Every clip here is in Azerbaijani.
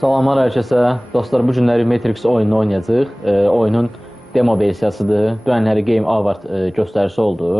Salamlar hər kəsə. Dostlar, bu günləri Matrix oyununu oynayacağıq. E, oyunun demo versiyasıdır. Dünənləri Game Award e, göstərisi oldu.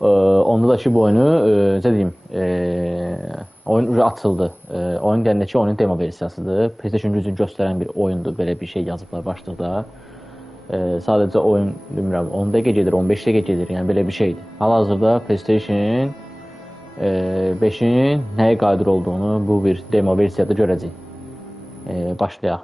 E, onda da ki bu oyunu, e, necə deyim, e, oyun ucu açıldı. E, oyun gəlindəki oyunun demo versiyasıdır. PlayStation gücünü göstərən bir oyundur. Belə bir şey yazıblar başlıqda. E, sadəcə oyun bilmirəm 10 dəqiqə gedir, 15 dəqiqə gedir. Yəni belə bir şeydir. Hal-hazırda PlayStation e, 5-in nəyə qadir olduğunu bu bir demo versiyada görəcəyik. E, başlayaq.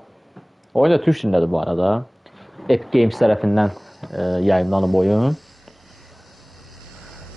Oyun da türk dilindədir bu arada. Epic Games tərəfindən e, yayımlanıb oyun.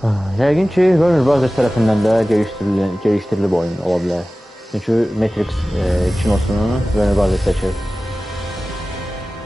Ah, Yəqin ki, Warner Bros tərəfindən də gəlişdirilən gəlişdirilib oyun ola bilər. Çünki Matrix e, kinosunu Warner Bros çəkir.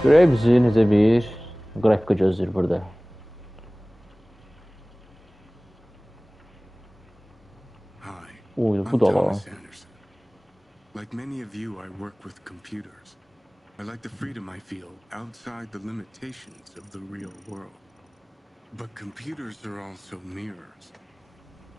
Görək bizi necə bir qrafika gözləyir burada. Hi. Oy, bu I'm da var. Like many of you, I work with computers. I like the freedom I feel outside the limitations of the real world. But computers are also mirrors,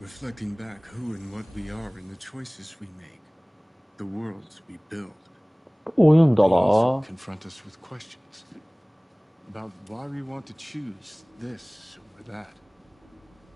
reflecting back who and what we are in the choices we make, the worlds we build. Oyun They also confront us with questions about why we want to choose this or that,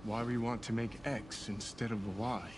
why we want to make X instead of Y.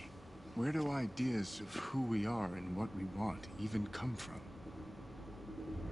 Where do ideas of who we are and what we want even come from?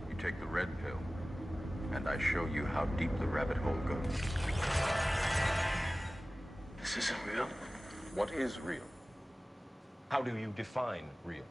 You take the red pill, and I show you how deep the rabbit hole goes. This isn't real. What is real? How do you define real?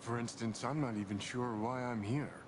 For instance, I'm not even sure why I'm here.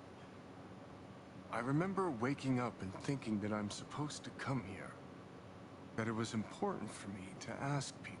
I remember waking up and thinking that I'm supposed to come here. That it was important for me to ask people,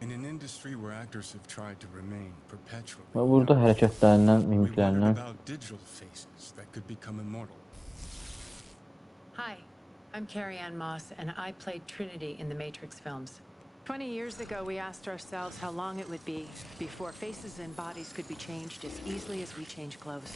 In an industry where actors have tried to remain perpetually. Və burada young, hərəkətlərindən, we wondered about digital faces that could become immortal. Hi, I'm Carrie Ann Moss, and I played Trinity in the Matrix films. 20 years ago, we asked ourselves how long it would be before faces and bodies could be changed as easily as we change clothes.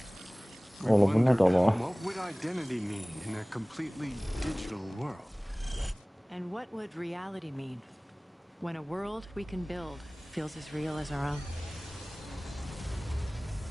We Oğlum, bu ne wondered, dala? What would identity mean in a completely digital world? And what would reality mean when a world we can build feels as real as our own?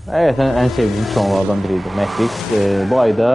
Həqiqətən ən sevdiyim sonlardan biri idi Matrix. E, bu ayda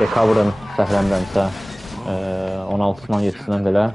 dekabrın səhvləmirəmsə e, 16-sından 7-sindən belə.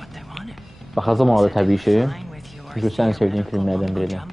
What they wanted. Baxacağam ona da təbii ki. Çünki sən sevdiyin filmlərdən biridir.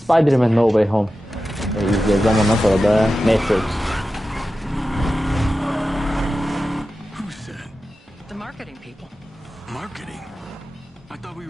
Spider-Man No Way Home e, izləyəcəm ondan sonra da Matrix.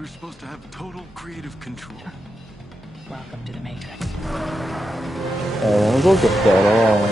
were supposed to have total creative control. Welcome to the Matrix. Arabamız olacaktı araba.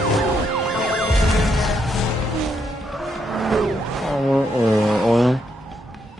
Ama e, oyun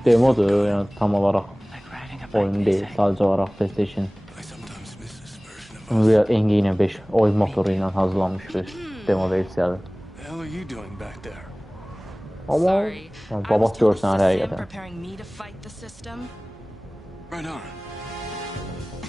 demodu yani tam olarak. Oyun değil sadece olarak PlayStation. Real Engine 5 oyun motoruyla hazırlanmış bir demo versiyonu. Ama babası görsen her yerden. Right on.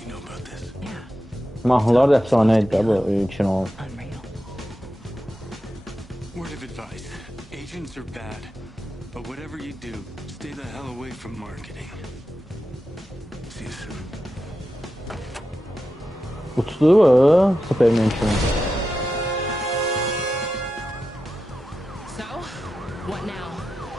You know about this? Yeah, Mahnılar da əfsanə idi də bu e, kino. unreal. Word of advice. Agents are bad. But whatever you do, stay the hell away from marketing. See you soon. Uçdu bu Superman kimi. So, what now?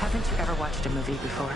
Haven't you ever watched a movie before?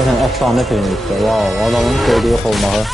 Həqiqətən əfsanə filmdir. Vau, adamın söylediği yox olmağı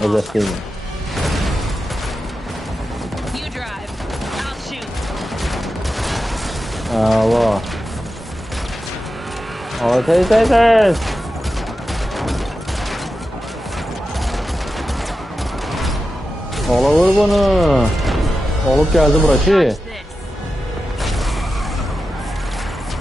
özellikle. Allah. Allah tez tez tez. Ola vur bunu. Olup geldi burası.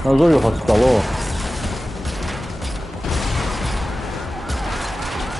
Nasıl yok açıkçası o.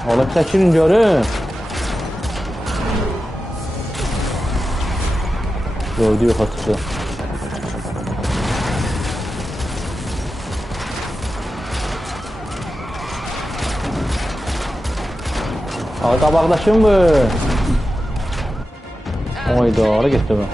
Balık kaçırın diyorum. Gördü yok atışı. Arka bağdaşım mı? Oyda ara gitti mi?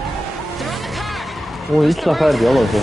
O 3 seferdi ya olacak.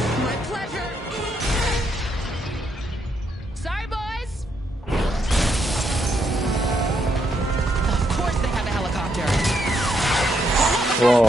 crawl.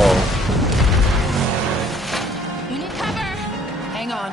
You need cover. Hang on.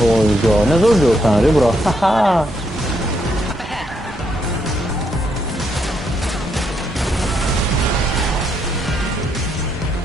Oldu. Ne zor diyor sen Rebro. Haha.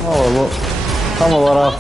Ama bu tam olarak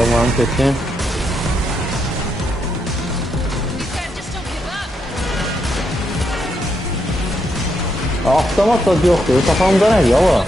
Devam kötü. Avtomat da yoktu. Kafamda ne yava?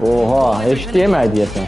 Oha, HDMI diyesin.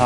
啊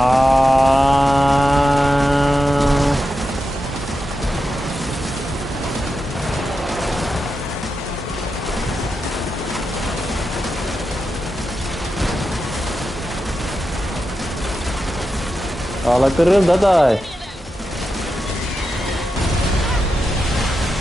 好了，个人打打。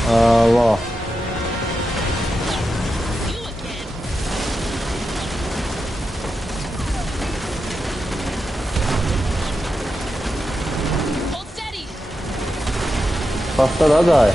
啊哇 Pasta da day.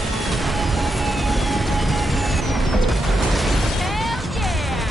Hell yeah.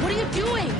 What are you doing?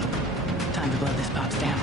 Time to blow this box down.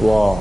Wow.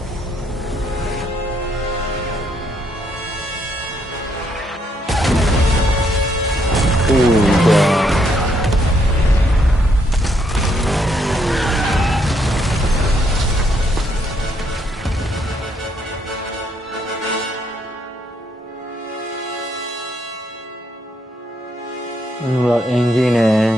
Engini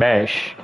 5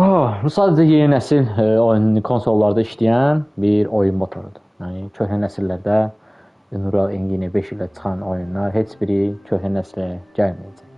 Oh, bu sadəcə yeni nəsil e, oyun konsollarda işləyən bir oyun motorudur. Yəni köhnə nəsillərdə Unreal Engine 5 ilə çıxan oyunlar heç biri köhnə nəslə gəlməyəcək.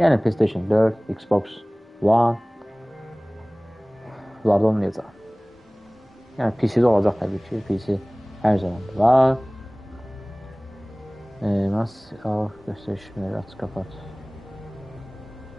Yəni PlayStation 4, Xbox One bunlarda olmayacaq. Yəni PC-də olacaq təbii ki. PC hər zaman var. E, mas al göstərişləri aç kapat.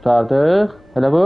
Qurtardıq. Elə bu.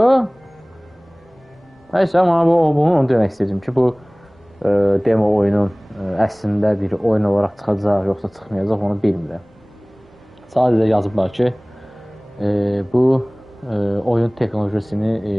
Nəysə, amma bu bunu onu demək istəyirəm ki, bu e, demo oyunun e, əslində bir oyun olaraq çıxacaq, yoxsa çıxmayacaq, onu bilmirəm. Sadəcə yazıblar ki, e, bu e, oyun texnologiyasını e,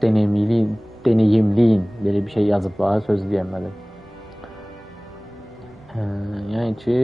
deneyimli deneyimliyin belə bir şey yazıblar, söz deyəmədim. E, yəni ki,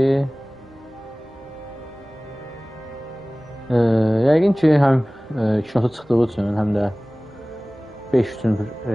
e, yəqin ki, həm e, kinosu çıxdığı üçün, həm də 5 üçün e,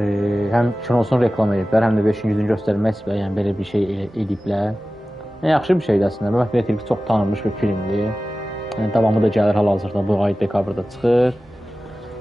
həm kinosunu reklam ediblər, həm də 5-ci günü göstərmək istəyiblər, yəni belə bir şey elə- ediblər. Yəni, yaxşı bir şeydir əslində. Mən belə ki, çox tanınmış bir filmdir. Yəni, davamı da gəlir hal-hazırda bu ay dekabrda çıxır.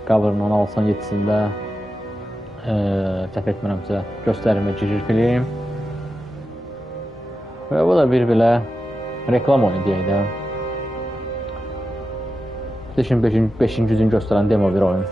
Dekabrın 16-17-sində e, səhv etmirəmsə göstərimə girir film. Və bu da bir belə reklam oyunu deyək də. PlayStation 5-ci gücünü göstərən demo bir oyun.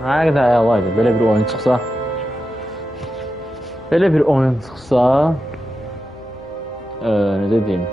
Nə qədər əla idi. Belə bir oyun çıxsa, belə bir oyun çıxsa, e, necə deyim?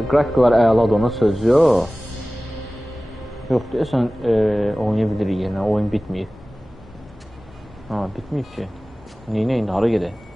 Qrafiklər əladır, ona söz yox. Yox, deyəsən e, oynaya bilirik yenə, oyun bitməyib. Ha, bitməyib ki. Neynə indi hara gedək?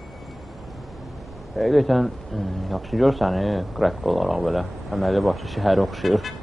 Həqiqətən hmm, yaxşı görsəni qrafik olaraq belə əməlli başlı şəhərə oxşuyur.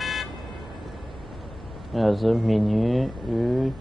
Yazıb menü 3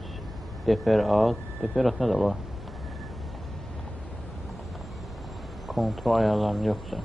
Defer at. Defer at nə də var? Kontrol ayarlarını yoxsa.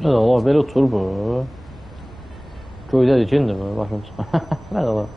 Nə də ola belə otur bu. Göydə dikindir bu, başım çıxır. nə də ola.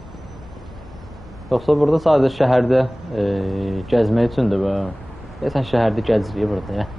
Yoxsa burada sadəcə şəhərdə e, gəzmək üçündür bu. Deyəsən şəhərdə gəzirik burada ya.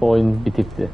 Oyun bitibdir.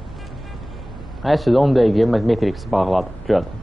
Şeydə 10 dəqiqəyə Matrix bağladı. Gördüm.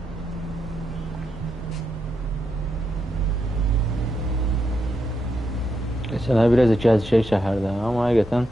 Sənə biraz da gəzişək şəhərdə, amma həqiqətən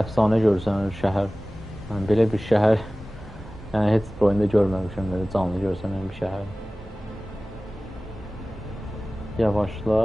əfsanə görsənir şəhər. Yəni belə bir şəhər yəni heç bir oyunda görməmişəm belə canlı görsənən bir şəhər. Yavaşla.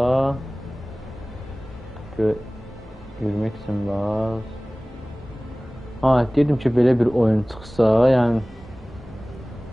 Gö yürümək üçün bas. Ha, dedim ki, belə bir oyun çıxsa, yəni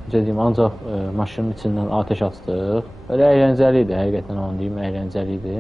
necə deyim, ancaq e, maşının içindən atəş açdıq. Belə əyləncəli idi, həqiqətən onu deyim, əyləncəli idi.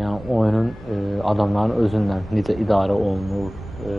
Yəni oyunun e, adamların özündən necə idarə olunur, e,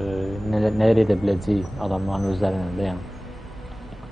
nələr, nələr edə biləcək adamların özlərinin də, yəni.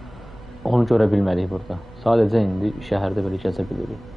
Onu görə bilmədik burada. Sadəcə indi şəhərdə belə gəzə bilirik.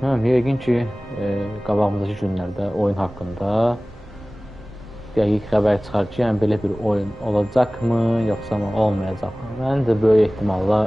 Hə, yəqin ki, e, qabağımızdakı günlərdə oyun haqqında dəqiq xəbər çıxar ki, yəni belə bir oyun olacaqmı, yoxsa mı olmayacaqmı? Məncə böyük ehtimalla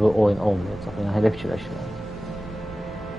bu oyun olmayacaq. Yəni elə fikirləşirəm.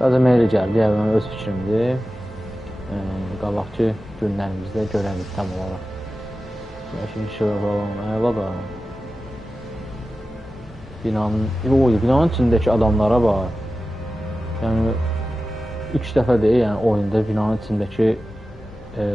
Sadəcə mənə elə gəldi, yəni mənim öz fikrimdir. E, qabaqçı günlərimizdə görərik tam olaraq. Yaşın olan, əla da. Binanın, o binanın içindəki adamlara bax. Yəni ilk dəfədir, yəni oyunda binanın içindəki e,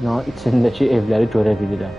binanın içindəki evləri görə bilirəm.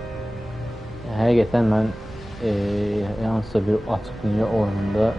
Yəni, həqiqətən mən e, hansısa bir açıq dünya oyununda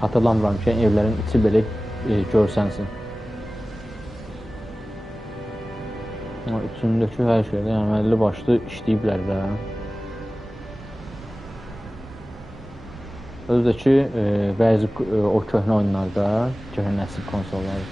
hatırlamıram ki, evlərin içi belə e, görsənsin. Amma içindəki hər şeydə yəni əlli başlı işləyiblər də. Özdəki e, bəzi e, o köhnə oyunlarda, köhnə nəsil konsollar,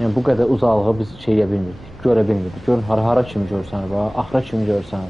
yəni bu qədər uzaqlığı biz şey edə bilmirdik, görə bilmirdik. Görün hara hara kimi görsən, bax, axıra kimi görsən.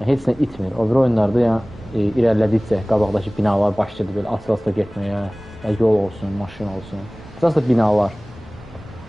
Yəni, heç nə itmir. O bir oyunlarda yəni e, irəlilədikcə qabaqdakı binalar başladı belə asıla-asıla getməyə, yəni yol olsun, maşın olsun. Əsas da binalar.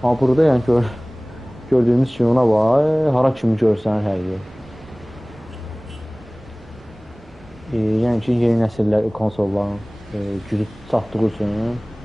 Amma burada yəni gör, gördüyümüz kimi ona e, hara kimi görsən hər yer. E, yəni ki, yeni nəsillər konsolların gücü çatdığı üçün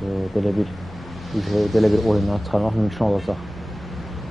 e, belə bir e, belə bir oyunlar çıxarmaq mümkün olacaq.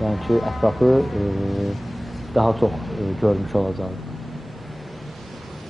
Yəni ki, ətrafı e, daha çox görmüş olacaq.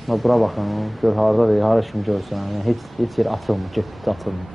Amma bura baxın, gör hardadır, hara kimi görsən, yəni heç heç yer açılmır, getdikcə açılmır.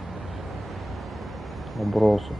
Amma bura olsun.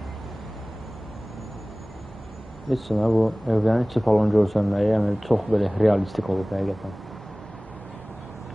Heç nə bu evlərin içi falan görsənməyi, yəni çox belə realistik olub həqiqətən.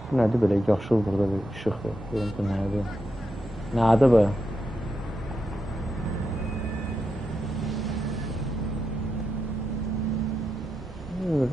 Nədir belə yaşıl burada bir işıqdır. Görüm bu nədir? Nədir bu?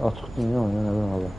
Açıq dünya oyunu nə bilim ola.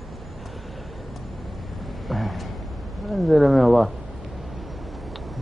Məncə eləmək olar.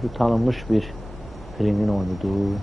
Bu tanınmış bir filmin oyunudur.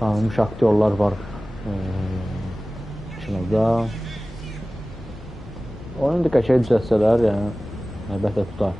Tanınmış aktyorlar var e, kinoda. Oyunu da qəşəng düzəltsələr, yəni əlbəttə tutar.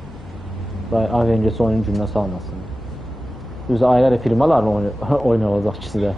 Day Avengers oyunun gününə salmasın. Düz ayrı firmalarla olacaq ikisi də.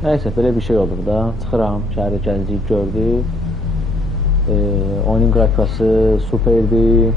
Nəysə, belə bir şey olur da. Çıxıram, şəhərdə gəzirik, gördük. E, oyunun qrafikası superdir.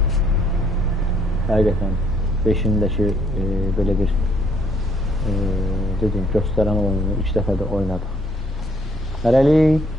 Həqiqətən 5-indəki e, belə bir e, dedim, göstərən oyunu ilk dəfə də oynadıq. Hələlik,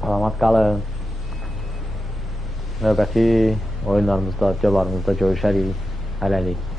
salamat qalın. Növbəti oyunlarımızda, videolarımızda görüşərik. Hələlik.